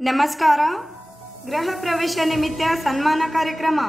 ನಮಸ್ಕಾರ. ಗೃಹ ಪ್ರವೇಶ ನಿಮಿತ್ತ ಸನ್ಮಾನ ಕಾರ್ಯಕ್ರಮ.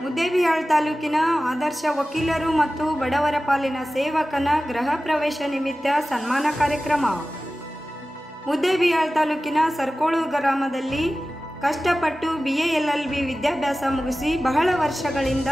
ಮುದ್ದೇಬಿಹಾಳ್ ತಾಲೂಕಿನ ಆದರ್ಶ ವಕೀಲರು ಮತ್ತು ಬಡವರ ಪಾಲಿನ ಸೇವಕನ ಗೃಹ ಪ್ರವೇಶ ನಿಮಿತ್ತ ಸನ್ಮಾನ ಕಾರ್ಯಕ್ರಮ. ಮುದ್ದೇಬಿಹಾಳ್ ತಾಲೂಕಿನ ಸರ್ಕೋಳು ಗ್ರಾಮದಲ್ಲಿ ಕಷ್ಟಪಟ್ಟು B A L L B ವಿದ್ಯಾಭ್ಯಾಸ ಮುಗಿಸಿ ಬಹಳ ವರ್ಷಗಳಿಂದ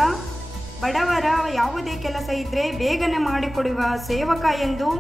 ಬಡವರ ಯಾವುದೇ ಕೆಲಸ ಇದ್ದರೆ ಬೇಗನೆ ಮಾಡಿಕೊಡುವ ಸೇವಕ ಎಂದು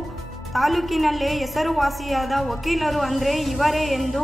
ತಾಲೂಕಿನಲ್ಲೇ ಹೆಸರುವಾಸಿಯಾದ ವಕೀಲರು ಅಂದರೆ ಇವರೇ ಎಂದು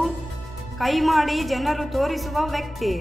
ಕೈ ಮಾಡಿ ಜನರು ತೋರಿಸುವ ವ್ಯಕ್ತಿ.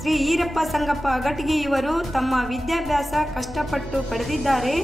ಶ್ರೀ ಈರಪ್ಪ ಸಂಗಪ್ಪ ಅಗಟಗಿ ಇವರು ತಮ್ಮ ವಿದ್ಯಾಭ್ಯಾಸ ಕಷ್ಟಪಟ್ಟು ಪಡೆದಿದ್ದಾರೆ.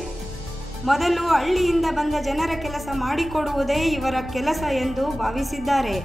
ಮೊದಲು ಹಳ್ಳಿಯಿಂದ ಬಂದ ಜನರ ಕೆಲಸ ಮಾಡಿಕೊಡುವುದೇ ಇವರ ಕೆಲಸ ಎಂದು ಭಾವಿಸಿದ್ದಾರೆ.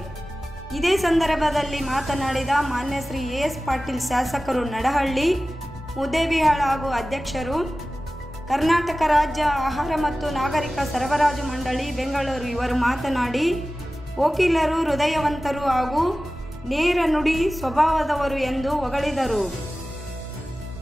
ಇದೇ ಸಂದರ್ಭದಲ್ಲಿ ಮಾತನಾಡಿದ ಮಾನ್ಯ ಶ್ರೀ ಎ ಎಸ್ ಪಾಟೀಲ್ ಶಾಸಕರು ನಡಹಳ್ಳಿ ಮುದ್ದೇಬಿಹಾಳ ಹಾಗೂ ಅಧ್ಯಕ್ಷರು, ಕರ್ನಾಟಕ ರಾಜ್ಯ ಆಹಾರ ಮತ್ತು ನಾಗರಿಕ ಸರಬರಾಜು ಮಂಡಳಿ, ಬೆಂಗಳೂರು ಇವರು ಮಾತನಾಡಿ ವಕೀಲರು ಹೃದಯವಂತರು ಹಾಗೂ ನೇರ ನುಡಿ ಸ್ವಭಾವದವರು ಎಂದು ಹೊಗಳಿದರು.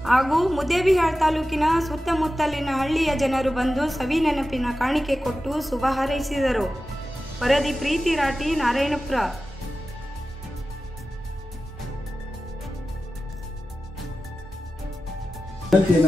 ಹಾಗೂ ಮುದ್ದೇಬಿಹಾಳ್ ತಾಲೂಕಿನ ಸುತ್ತಮುತ್ತಲಿನ ಹಳ್ಳಿಯ ಜನರು ಬಂದು ಸವಿ ನೆನಪಿನ ಕಾಣಿಕೆ ಕೊಟ್ಟು ಶುಭ ಹಾರೈಸಿದರು. ವರದಿ ಪ್ರೀತಿ ರಾಟಿ, ನಾರಾಯಣಪುರ.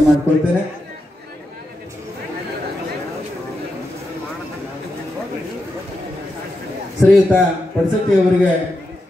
ಮಾಡಿಕೊಳ್ತೇನೆ. ಶ್ರೀಯುತ ಪಡ್ಸಟ್ಟಿ ಅವರಿಗೆ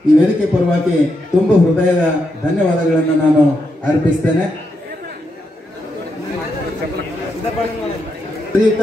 ಈ ವೇದಿಕೆ ಪರವಾಗಿ ತುಂಬ ಹೃದಯದ ಧನ್ಯವಾದಗಳನ್ನು ನಾನು ಅರ್ಪಿಸ್ತೇನೆ. ಶ್ರೀಯುತ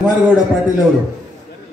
ಕುಮಾರಗೌಡ ಪಾಟೀಲ್ ಅವರು,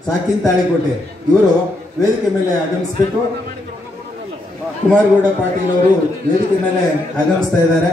ಸಾಕಿನ ತಾಳಿಕೋಟೆ. ಇವರು ವೇದಿಕೆ ಮೇಲೆ ಆಗಮಿಸಬೇಕು ಕುಮಾರಗೌಡ ಪಾಟೀಲ್ ಅವರು ವೇದಿಕೆ ಮೇಲೆ ಆಗಮಿಸ್ತಾ ಇದ್ದಾರೆ.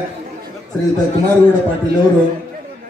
ಶ್ರೀಯುತ ಕುಮಾರಗೌಡ ಪಾಟೀಲ್ ಅವರು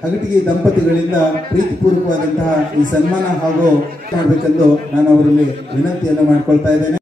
ಹಗಟಿಗೆ ದಂಪತಿಗಳಿಂದ ಪ್ರೀತಿಪೂರ್ವಕವಾದಂತಹ ಈ ಸನ್ಮಾನ ಹಾಗೂ ಮಾಡಬೇಕೆಂದು ನಾನು ಅವರಲ್ಲಿ ವಿನಂತಿಯನ್ನು ಮಾಡಿಕೊಳ್ತಾ ಇದ್ದೇನೆ.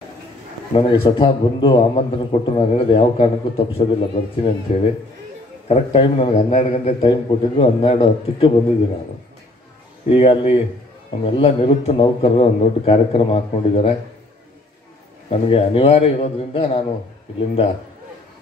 ನನಗೆ ಸ್ವತಃ ಬಂದು ಆಮಂತ್ರಣ ಕೊಟ್ಟು ನಾನು ಹೇಳಿದೆ, ಯಾವ ಕಾರಣಕ್ಕೂ ತಪ್ಪಿಸೋದಿಲ್ಲ, ಬರ್ತೀನಿ ಅಂತೇಳಿ ಕರೆಕ್ಟ್ ಟೈಮ್ ನನಗೆ ಹನ್ನೆರಡು ಗಂಟೆ ಟೈಮ್ ಕೊಟ್ಟಿದ್ದು ಹನ್ನೆರಡು ಹತ್ತಕ್ಕೆ ಬಂದಿದ್ದೆ ನಾನು. ಈಗ ಅಲ್ಲಿ ನಮ್ಮೆಲ್ಲ ನಿವೃತ್ತ ನೌಕರರು ಒಂದು ದೊಡ್ಡ ಕಾರ್ಯಕ್ರಮ ಹಾಕ್ಕೊಂಡಿದ್ದಾರೆ. ನನಗೆ ಅನಿವಾರ್ಯ ಇರೋದ್ರಿಂದ ನಾನು ಇಲ್ಲಿಂದ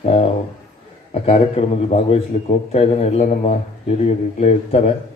ಆ, ಕಾರ್ಯಕ್ರಮದಲ್ಲಿ ಭಾಗವಹಿಸ್ಲಿಕ್ಕೆ ಹೋಗ್ತಾ ಇದ್ದೇನೆ. ಎಲ್ಲ ನಮ್ಮ ಹಿರಿಯರು ಇಲ್ಲೇ ಇರ್ತಾರೆ.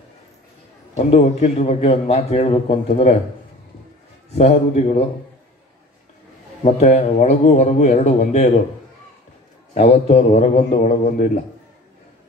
ಒಂದು ವಕೀಲರ ಬಗ್ಗೆ ಒಂದು ಮಾತು ಹೇಳಬೇಕು ಅಂತಂದರೆ ಸಹೃದಿಗಳು ಮತ್ತು ಒಳಗೂ ಹೊರಗೂ ಎರಡು ಒಂದೇ ಇರೋರು. ಯಾವತ್ತೂ ಅವರು ಹೊರಗೊಂದು ಒಳಗೊಂದು ಇಲ್ಲ.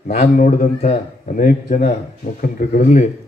ನಾನು ನೋಡಿದಂಥ ಅನೇಕ ಜನ ಮುಖಂಡರುಗಳಲ್ಲಿ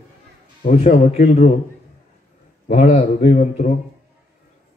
ಬಹುಶಃ ವಕೀಲರು ಬಹಳ ಹೃದಯವಂತರು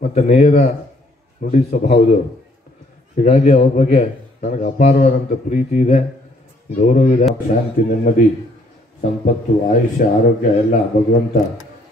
ಮತ್ತು ನೇರ ನುಡಿ ಸ್ವಭಾವದವರು. ಹೀಗಾಗಿ ಅವ್ರ ಬಗ್ಗೆ ನನಗೆ ಅಪಾರವಾದಂಥ ಪ್ರೀತಿ ಇದೆ, ಗೌರವ ಶಾಂತಿ, ನೆಮ್ಮದಿ, ಸಂಪತ್ತು, ಆಯುಷ್ಯ, ಆರೋಗ್ಯ ಎಲ್ಲ ಭಗವಂತ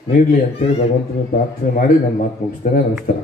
ನೀಡಲಿ ಅಂತೇಳಿ ಭಗವಂತನ ಪ್ರಾರ್ಥನೆ ಮಾಡಿ ನನ್ನ ಮಾತು ಮುಗಿಸ್ತೇನೆ. ನಮಸ್ಕಾರ.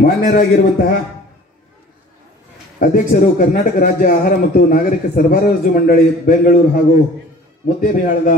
ಮಾನ್ಯರಾಗಿರುವಂತಹ ಅಧ್ಯಕ್ಷರು ಕರ್ನಾಟಕ ರಾಜ್ಯ ಆಹಾರ ಮತ್ತು ನಾಗರಿಕ ಸರಬರಾಜು ಮಂಡಳಿ ಬೆಂಗಳೂರು ಹಾಗೂ ಮುದ್ದೇಬಿಹಾಳದ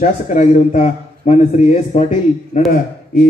ಶಾಸಕರಾಗಿರುವಂತಹ ಮಾನ್ಯ ಶ್ರೀ ಎಸ್ ಪಾಟೀಲ್ ನಡ ಈ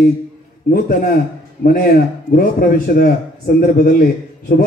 ನೂತನ ಮನೆಯ ಗೃಹ ಪ್ರವೇಶದ ಸಂದರ್ಭದಲ್ಲಿ ಶುಭ